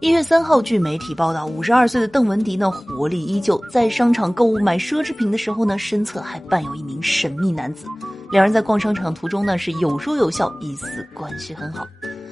一月三号，据媒体报道，五十二岁的邓文迪呢，活力依旧，在商场购物买奢侈品的时候呢，身侧还伴有一名神秘男子。两人在逛商场途中呢，是有说有笑，疑似关系很好。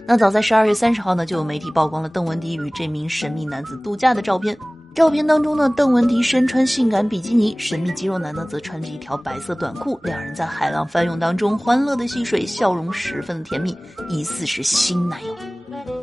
那早在十二月三十号呢，就有媒体曝光了邓文迪与这名神秘男子度假的照片。照片当中呢，邓文迪身穿性感比基尼，神秘肌肉男呢则穿着一条白色短裤，两人在海浪翻涌当中欢乐的戏水，笑容十分的甜蜜，疑似是新男友。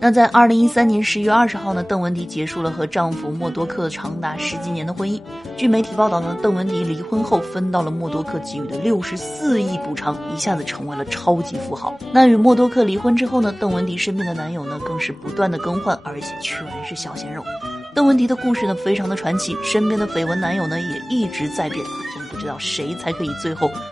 那在二零一三年十一月二十号呢，邓文迪结束了和丈夫默多克长达十几年的婚姻。据媒体报道呢，邓文迪离婚后分到了默多克给予的六十四亿补偿，一下子成为了超级富豪。那与默多克离婚之后呢，邓文迪身边的男友呢更是不断的更换，而且全是小鲜肉。邓文迪的故事呢，非常的传奇，身边的绯闻男友呢，也一直在变，真不知道谁才可以最后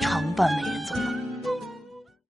常伴美人左右？